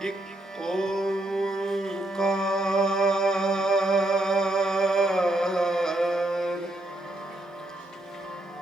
ਇੱਕ ਓੰਕਾਰ।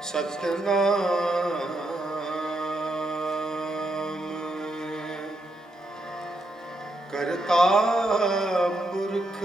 ਸਤਨਾਮ। ਕਰਤਾ ਪੁਰਖ।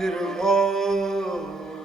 ਨਿਰਭਉ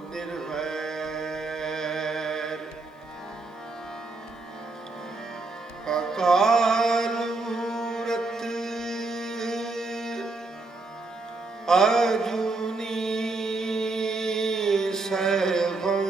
ਨਿਰਵੈਰ। ਅਜੂਨੀ ਸੈਭੰ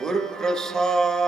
ਗੁਰ ਪ੍ਰਸਾਦ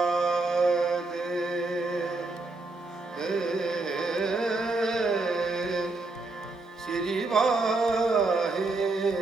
ਸ੍ਰੀ ਵਾਹਿ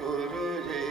ਗੁਰੂ ਜੀ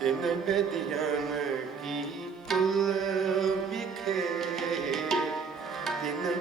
ਤਿਨ ਬੇਦੀਆਂ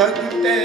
ਪ੍ਰਗਟੇ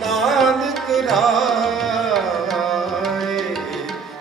ਨਾਨਕ ਰਾਏ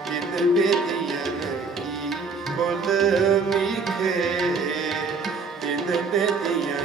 ਜਿਨ ਬੇਦੀਆਂ ਕੀ ਬੋਲ ਮੀਖੇ ਜਿਨ ਬੇਦੀਆਂ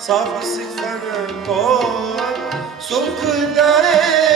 ਸਭ ਸਿਖਨ ਕੋ ਸੁਖ ਦਏ।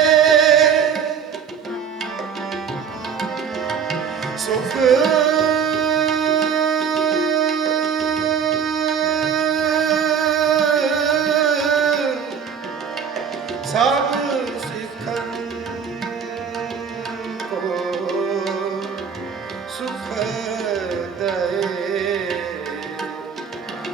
ਸਭ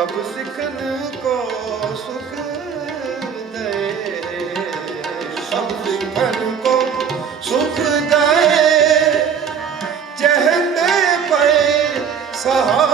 ਸਭ ਸਿਖਨ ਕੋ ਸੁਖ ਦਏ। ਸਭ ਸਿਖਨ ਕੋ ਸੁਖ ਦਏ। ਜਹਨੇ ਪਏ ਸਹਾ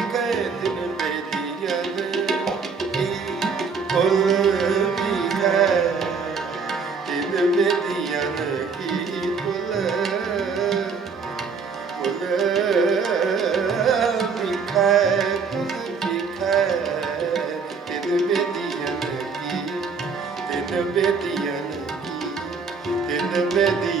the ready.